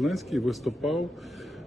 Зеленський виступав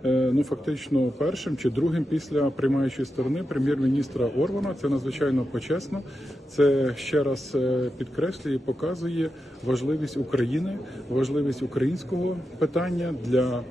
е, ну фактично першим чи другим після приймаючої сторони прем'єр-міністра Орбана. Це надзвичайно почесно. Це ще раз е, підкреслює і показує важливість України, важливість українського питання для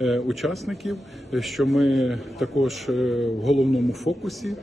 е, учасників, що ми також в головному фокусі,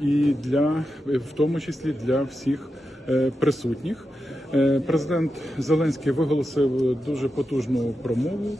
і для в тому числі для всіх присутніх. Президент Зеленський виголосив дуже потужну промову.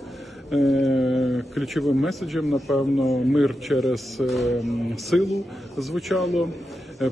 Е, Ключовим меседжем, напевно, мир через е, силу звучало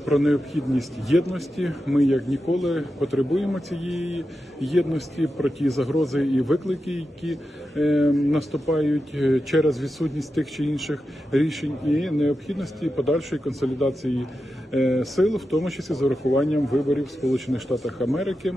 про необхідність єдності. Ми як ніколи потребуємо цієї єдності про ті загрози і виклики, які е, наступають е, через відсутність тих чи інших рішень, і необхідності подальшої консолідації е, сил, в тому числі з урахуванням виборів в Сполучених Штатах Америки.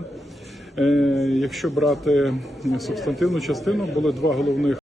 Е, Якщо брати субстантивну частину, були два головних